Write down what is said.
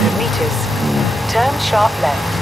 100 meters. Turn sharp left.